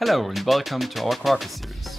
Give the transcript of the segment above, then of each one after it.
Hello and welcome to our Quarkus series.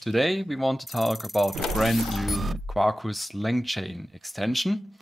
Today we want to talk about a brand new Quarkus LangChain extension.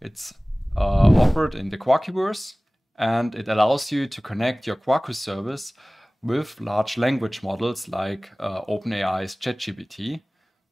It's uh, offered in the Quarkiverse and it allows you to connect your Quarkus service with large language models like uh, OpenAI's ChatGPT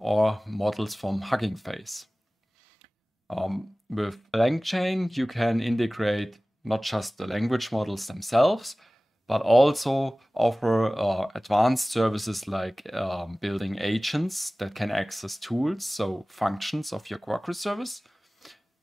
or models from Hugging Face. Um, with LangChain, you can integrate not just the language models themselves, but also offer uh, advanced services like um, building agents that can access tools, so functions of your Quarkus service,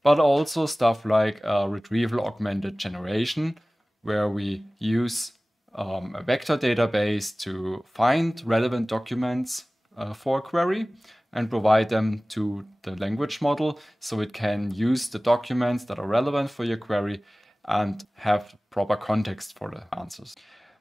but also stuff like uh, retrieval augmented generation, where we use um, a vector database to find relevant documents uh, for a query and provide them to the language model so it can use the documents that are relevant for your query and have proper context for the answers.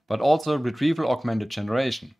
But also retrieval augmented generation.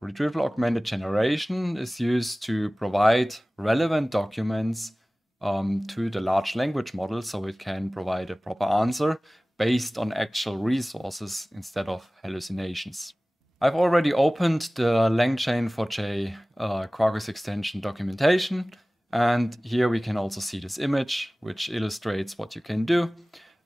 Retrieval augmented generation is used to provide relevant documents um, to the large language model so it can provide a proper answer based on actual resources instead of hallucinations. I've already opened the LangChain4j uh, Quarkus extension documentation and here we can also see this image which illustrates what you can do.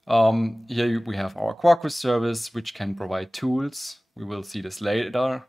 Um, here we have our Quarkus service which can provide tools. We will see this later.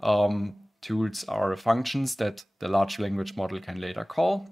Um, tools are functions that the large language model can later call.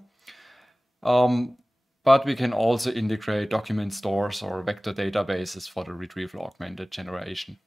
Um, but we can also integrate document stores or vector databases for the retrieval augmented generation.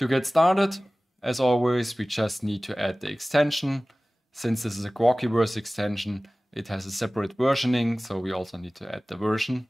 To get started, as always, we just need to add the extension. Since this is a Quarkiverse extension, it has a separate versioning, so we also need to add the version.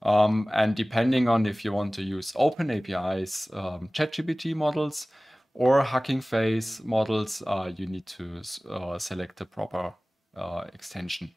Um, and depending on if you want to use OpenAPI's um, ChatGPT models or Hugging Face models, uh, you need to uh, select the proper uh, extension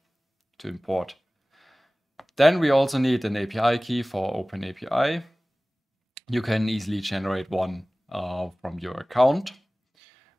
to import. Then we also need an API key for OpenAPI. You can easily generate one uh, from your account.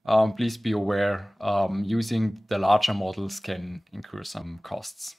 Um, please be aware um, using the larger models can incur some costs.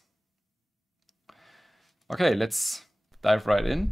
Okay, let's dive right in.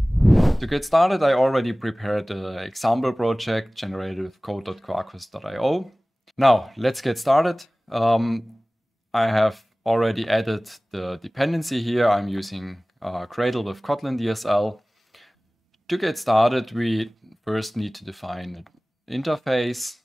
To get started, I already prepared an example project generated with code.quarkus.io. Now, let's get started. Um, I have already added the dependency here. I'm using uh, Gradle with Kotlin DSL. To get started, we first need to define an interface.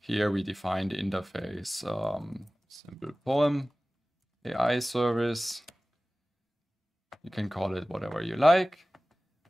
Here we define the interface um, simple poem AI service. You can call it whatever you like.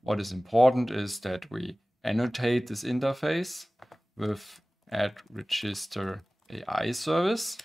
What is important is that we annotate this interface with add register AI service.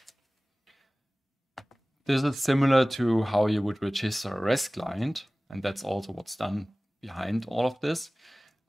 This is similar to how you would register a REST client, and that's also what's done behind all of this.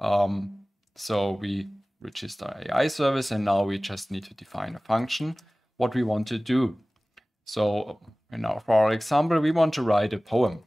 Um, so we register AI service, and now we just need to define a function, what we want to do. So now for our example, we want to write a poem.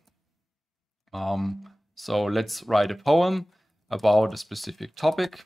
Um, so let's write a poem about a specific topic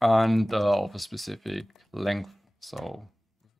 and uh, of a specific length. So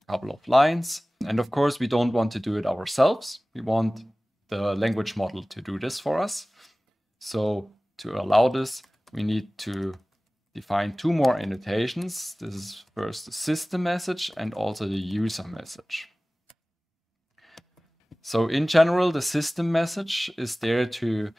a couple of lines. And of course, we don't want to do it ourselves. We want the language model to do this for us. So to allow this, we need to define two more annotations. This is first the system message and also the user message. So in general, the system message is there to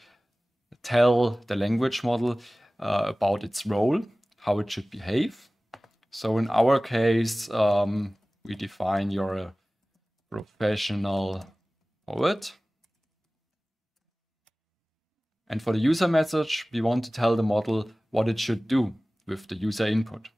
tell the language model uh, about its role, how it should behave. So in our case, um, we define you're a professional poet. And for the user message, we want to tell the model what it should do with the user input.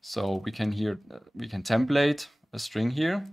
So we can here, we can template a string here.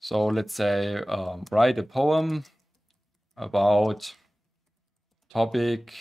So let's say um, write a poem about topic.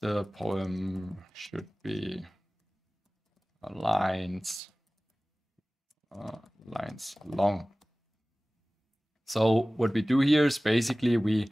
The poem should be lines uh, lines long. So what we do here is basically we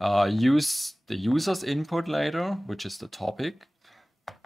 uh, use the user's input later, which is the topic,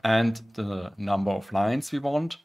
and the number of lines we want,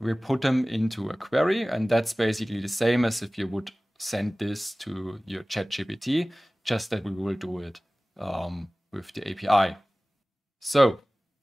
we put them into a query, and that's basically the same as if you would send this to your ChatGPT, just that we will do it um, with the API. So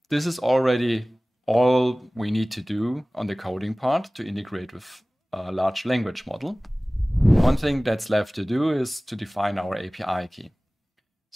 this is already all we need to do on the coding part to integrate with a large language model. One thing that's left to do is to define our API key.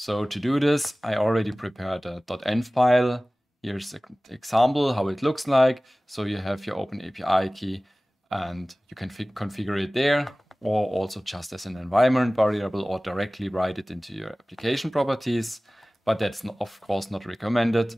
So to do this, I already prepared a .env file. Here's an example how it looks like. So you have your open API key and you can configure it there or also just as an environment variable or directly write it into your application properties. But that's of course not recommended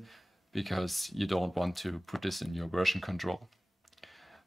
because you don't want to put this in your version control.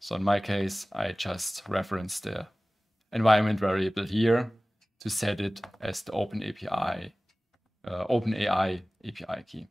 So in my case, I just reference the environment variable here to set it as the Open API, uh, OpenAI API key.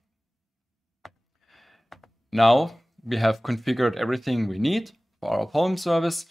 Now we have configured everything we need for our POEM service.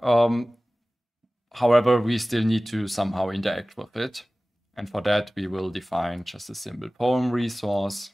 Um, however, we still need to somehow interact with it. And for that, we will define just a simple POEM resource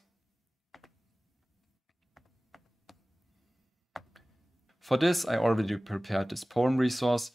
For this, I already prepared this poem resource.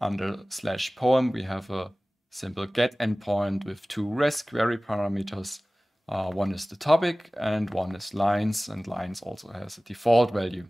Under slash poem, we have a simple get endpoint with two REST query parameters. Uh, one is the topic and one is lines, and lines also has a default value.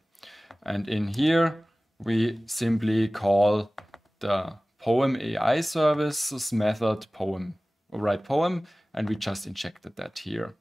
And in here, we simply call the poem AI services method poem, write poem, and we just injected that here.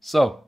So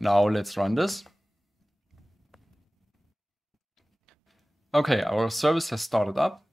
now let's run this. Okay, our service has started up.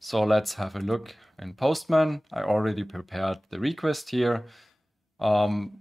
So let's have a look in Postman. I already prepared the request here. Um,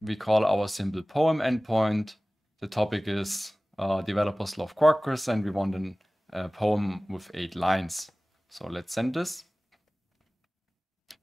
we call our simple poem endpoint. The topic is uh, developers love Quarkus and we want a uh, poem with eight lines. So let's send this.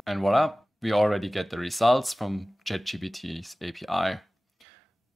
And voila, we already get the results from ChatGPT's API.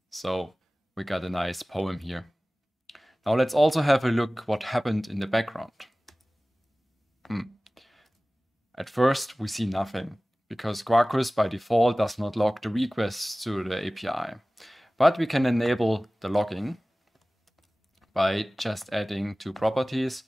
So we got a nice poem here. Now let's also have a look what happened in the background. At first, we see nothing because Quarkus by default does not log the requests to the API. But we can enable the logging by just adding two properties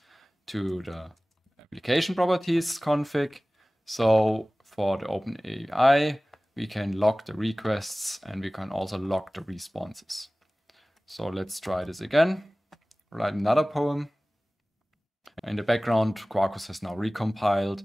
to the application properties config. So for the OpenAI, we can log the requests and we can also log the responses. So let's try this again write another poem. In the background, Quarkus has now recompiled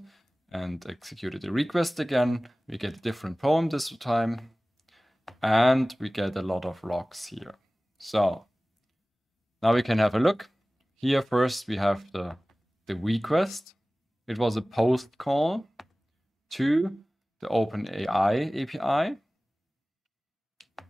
and executed the request again. We get a different poem this time. And we get a lot of logs here. So now we can have a look. Here first we have the, the request. It was a post call to the OpenAI API.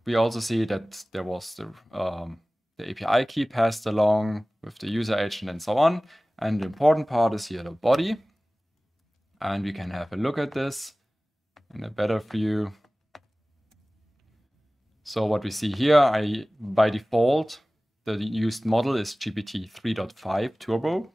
We also see that there was the um, the API key passed along with the user agent and so on. And the important part is here the body. And we can have a look at this in a better view. So what we see here, I by default, the used model is GPT 3.5 Turbo.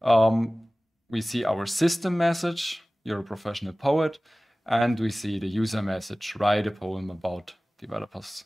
Um, we see our system message, you're a professional poet, and we see the user message, write a poem about developers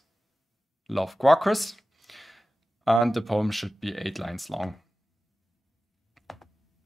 love Quarkus and the poem should be eight lines long.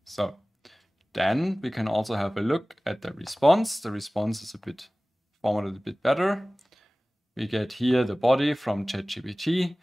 So then we can also have a look at the response. The response is a bit formatted a bit better. We get here the body from ChatGPT.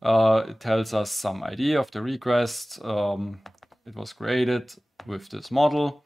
Uh, it tells us some idea of the request. Um, it was created with this model.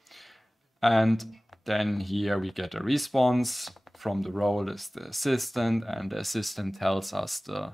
And then here we get a response from the role as the assistant and the assistant tells us the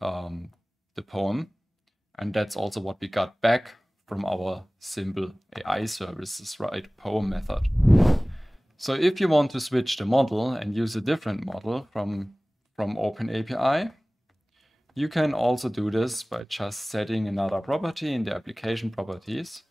um, the poem. And that's also what we got back from our simple AI services, write poem method. So if you want to switch the model and use a different model from, from OpenAPI, you can also do this by just setting another property in the application properties.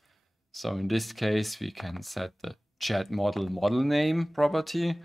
So in this case, we can set the chat model model name property,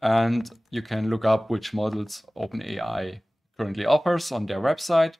and you can look up which models OpenAI currently offers on their website.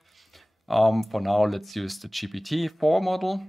Um, for now, let's use the GPT-4 model.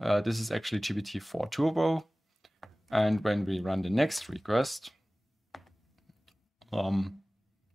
Uh, this is actually GPT-4 Turbo. And when we run the next request, um,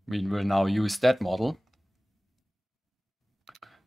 we will now use that model.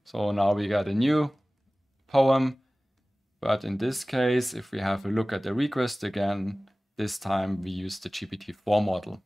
So now we got a new poem. But in this case, if we have a look at the request again, this time we use the GPT-4 model.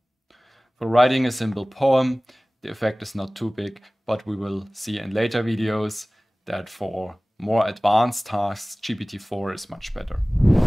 For writing a simple poem, the effect is not too big, but we will see in later videos that for more advanced tasks, GPT-4 is much better.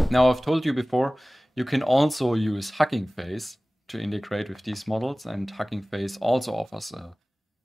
Now, I've told you before, you can also use Hugging Face to integrate with these models, and Hugging Face also offers uh,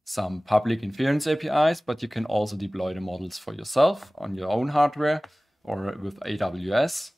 some public inference APIs, but you can also deploy the models for yourself on your own hardware or with AWS.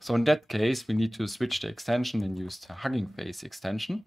So in that case, we need to switch the extension and use the Hugging Face extension.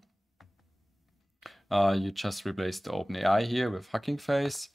Uh, you just replace the OpenAI here with Hugging Face.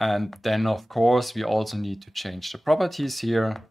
And then, of course, we also need to change the properties here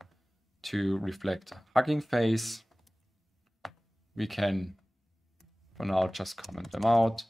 to reflect Hugging Face. We can, for now, just comment them out.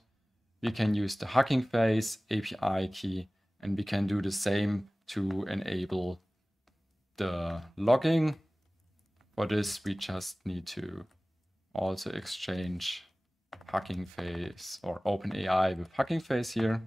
We can use the Hugging Face API key, and we can do the same to enable the logging. For this, we just need to also exchange Hugging Face or OpenAI with Hugging Face here.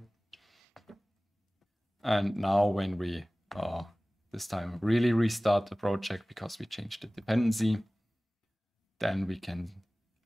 And now when we uh, this time really restart the project because we changed the dependency, then we can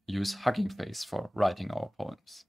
use Hugging Face for writing our poems.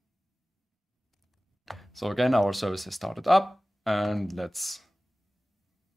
So again, our service has started up and let's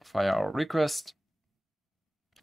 fire our request.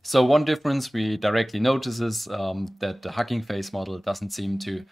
So one difference we directly notice is um, that the Hugging Face model doesn't seem to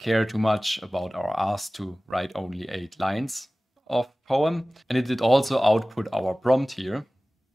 care too much about our ask to write only eight lines of poem. And it did also output our prompt here,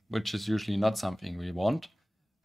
which is usually not something we want.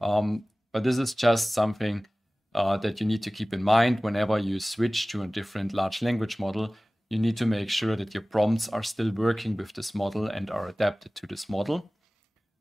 Um, but this is just something uh, that you need to keep in mind whenever you switch to a different large language model. You need to make sure that your prompts are still working with this model and are adapted to this model.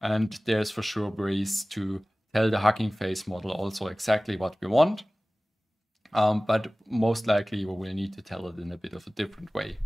And there's for sure ways to tell the Hugging Face model also exactly what we want. Um, but most likely we will need to tell it in a bit of a different way.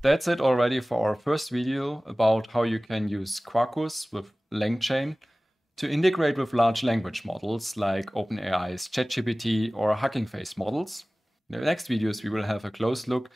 That's it already for our first video about how you can use Quarkus with LangChain to integrate with large language models like OpenAI's ChatGPT or Hugging Face models. In the next videos we will have a close look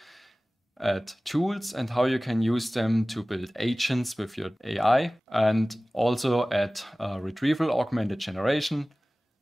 at tools and how you can use them to build agents with your AI and also at uh, retrieval augmented generation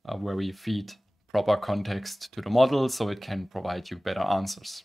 uh, where we feed proper context to the model so it can provide you better answers.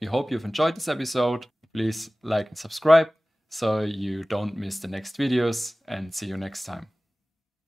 We hope you've enjoyed this episode. Please like and subscribe so you don't miss the next videos and see you next time.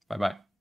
Bye bye.